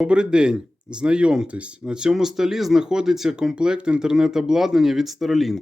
Добрий день, знайомтесь. На цьому столі знаходиться комплект інтернет-обладнання від Starlink.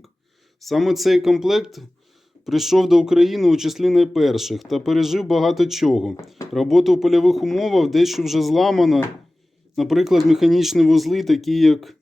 Саме цей комплект прийшов до України у числі найперших та пережив багато чого. Робота у польових умовах дещо вже зламана. Наприклад, механічні вузли, такі як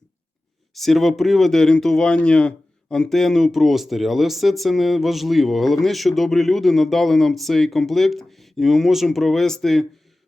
сервоприводи, орієнтування антени у просторі. Але все це не важливо. Головне, що добрі люди надали нам цей комплект, і ми можемо провести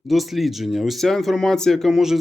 дослідження. Уся інформація, яка може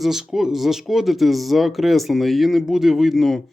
зашкодити, закреслена, її не буде видно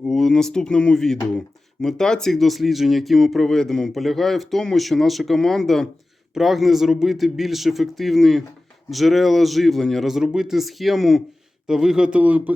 у наступному відео. Мета цих досліджень, які ми проведемо, полягає в тому, що наша команда прагне зробити більш ефективні джерела живлення, розробити схему та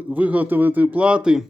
виготовити, плати,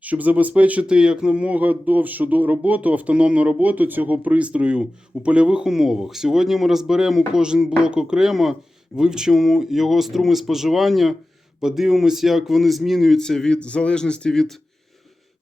щоб забезпечити якомога довшу роботу, автономну роботу цього пристрою у польових умовах. Сьогодні ми розберемо кожен блок окремо, вивчимо його струми споживання, подивимося, як вони змінюються від залежності від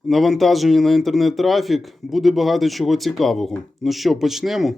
навантаження на інтернет-трафік. Буде багато чого цікавого. Ну що, почнемо?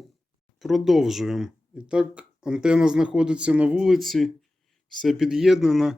Продовжуємо. І так, антена знаходиться на вулиці, все під'єднано.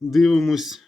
Дивимось.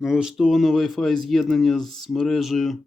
Налаштовано Wi-Fi з'єднання з мережею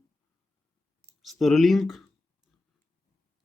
Starlink.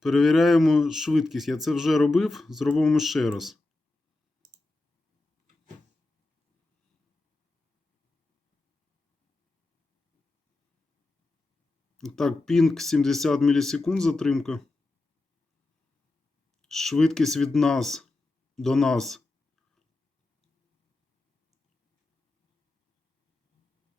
Перевіряємо швидкість. Я це вже робив. Зробимо ще раз. Так, пінг 70 мілісекунд затримка. Швидкість від нас до нас.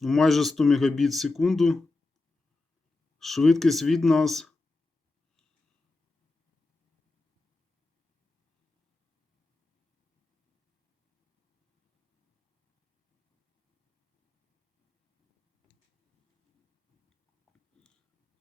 Майже 100 мегабіт в секунду. Швидкість від нас.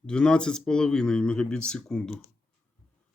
Дванадцять з половиною мегабіт в секунду.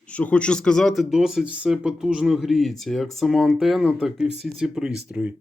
Що хочу сказати, досить все потужно гріється, як сама антенна, так і всі ці пристрої.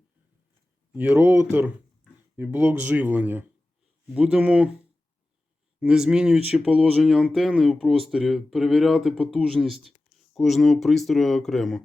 І роутер, і блок живлення. Будемо, не змінюючи положення антени у просторі, перевіряти потужність кожного пристрою окремо.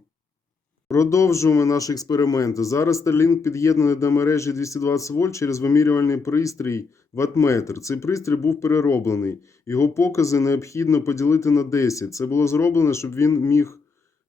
Продовжуємо наші експерименти. Зараз Starlink під'єднаний до мережі 220 вольт через вимірювальний пристрій ваттметр. Цей пристрій був перероблений. Його покази необхідно поділити на 10. Це було зроблено, щоб він міг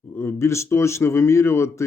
е, більш точно вимірювати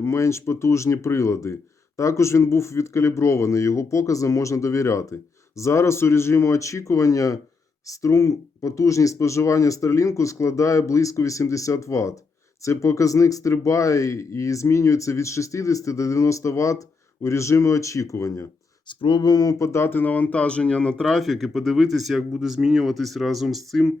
менш потужні прилади. Також він був відкалібрований, його показам можна довіряти. Зараз у режимі очікування струм потужність споживання Starlink складає близько 80 Вт. Цей показник стрибає і змінюється від 60 до 90 Вт у режимі очікування. Спробуємо подати навантаження на трафік і подивитися, як буде змінюватись разом з цим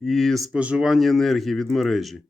і споживання енергії від мережі.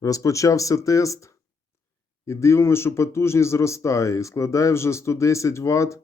Розпочався тест. І дивимося, що потужність зростає і складає вже 110 Вт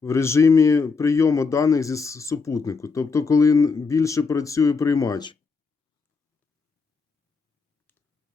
в режимі прийому даних зі супутнику. Тобто, коли більше працює приймач.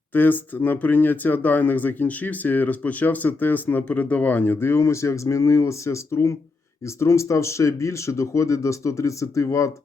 Тест на прийняття даних закінчився і розпочався тест на передавання. Дивимося, як змінився струм. І струм став ще більше, доходить до 130 Вт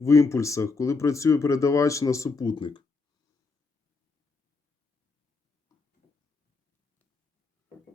в імпульсах, коли працює передавач на супутник.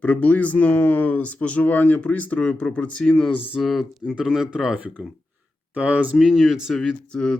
Приблизно споживання пристрою пропорційно з інтернет-трафіком та змінюється від е,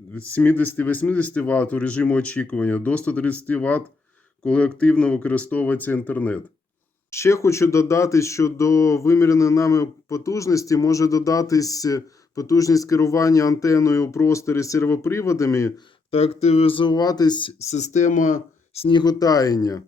70-80 Вт у режимі очікування до 130 Вт, коли активно використовується інтернет. Ще хочу додати, що до виміреної нами потужності може додатись потужність керування антеною у просторі сервоприводами та активізуватись система сніготаяння.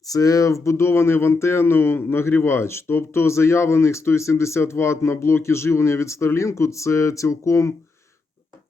Це вбудований в антенну нагрівач. Тобто заявлених 170 Вт на блоки живлення від Starlink це цілком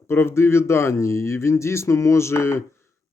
правдиві дані. І він дійсно може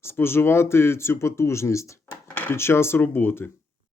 споживати цю потужність під час роботи.